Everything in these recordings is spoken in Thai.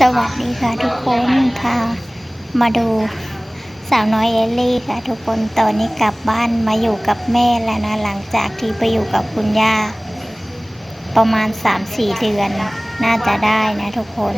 สวัสดีค่ะทุกคนพามาดูสาวน้อยเอลลี่ค่ะทุกคนตอนนี้กลับบ้านมาอยู่กับแม่แล้วนะหลังจากที่ไปอยู่กับคุณย่า ประมาณ 3-4 เดือน น่าจะได้นะทุกคน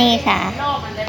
นี่ค่ะ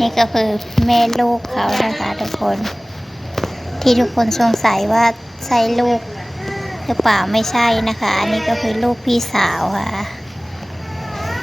นี่ก็คือแม่ลูกเขานะคะทุกคน ที่ทุกคนสงสัยว่าใช่ลูกหรือเปล่าไม่ใช่นะคะ อันนี้ก็คือลูกพี่สาวค่ะ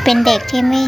เป็นเด็กที่ไม่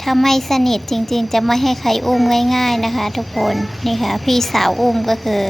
ถ้าไม่สนิทจริงๆ จะไม่ให้ใครอุ้มง่าย ๆนะคะ ทุกคนนี่ค่ะ พี่สาวอุ้มก็คือ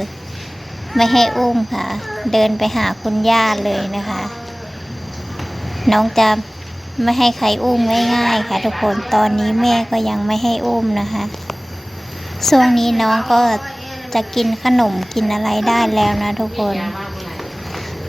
ไม่ให้อุ้มค่ะ เดินไปหาคุณย่าเลยนะคะ น้องจะไม่ให้ใครอุ้มง่ายๆ ค่ะ ทุกคนตอนนี้แม่ก็ยังไม่ให้อุ้มนะคะช่วงนี้น้องก็จะกินขนมกินอะไรได้แล้วนะ ทุกคน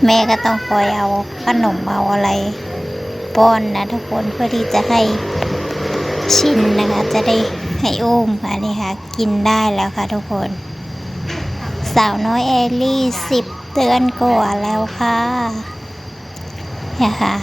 แม่ก็ต้องคอยเอาขนมเอาอะไรป้อนนะทุกคนเพื่อที่จะให้ ชินนะคะ จะได้ให้อุ้มค่ะนี่ค่ะ กินได้แล้วค่ะทุกคน สาวน้อยเอลลี่สิบเดือนกว่าแล้วค่ะเนี่ยค่ะ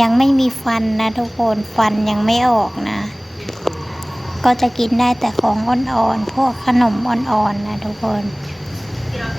ยังไม่มีฟันนะทุกคนฟันยังไม่ออกนะ ก็จะกินได้แต่ของอ่อนๆพวกขนมอ่อนๆนะทุกคน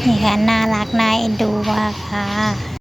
นี่ค่ะน่ารักน่าเอ็นดูมากค่ะ